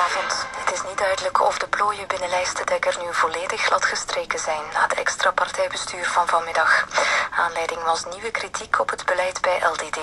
Goedenavond. Het is niet duidelijk of de plooien binnen lijstendekker nu volledig gladgestreken zijn na het extra partijbestuur van vanmiddag. Aanleiding was nieuwe kritiek op het beleid bij LDD,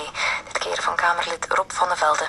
dit keer van Kamerlid Rob van de Velde.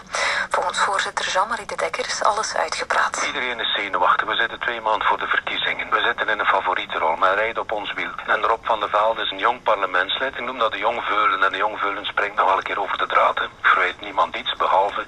Volgens voorzitter Jean-Marie de Dekker is alles uitgepraat. Iedereen is zenuwachtig. We zitten twee maanden voor de verkiezingen. We zitten in een favoriete rol. Men rijdt op ons wiel. En Rob van der Velde is een jong parlementslid. Ik noem dat de jong veulen. En de jong veulen springt nog wel een keer over de draad. verwijt niemand iets behalve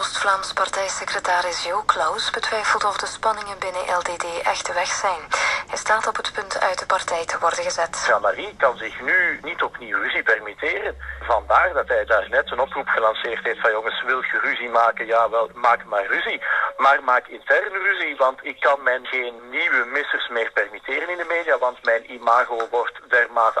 Oost-Vlaams partijsecretaris Jo Klaus betwijfelt of de spanningen binnen LDD echt weg zijn. Hij staat op het punt uit de partij te worden gezet. Jean-Marie kan zich nu niet opnieuw ruzie permitteren. Vandaar dat hij daar net een oproep gelanceerd heeft van jongens, wil je ruzie maken? Ja, wel, maak maar ruzie. Maar maak interne ruzie, want ik kan mij geen nieuwe missers meer permitteren in de media, want mijn imago wordt dermate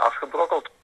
afgebrokkeld.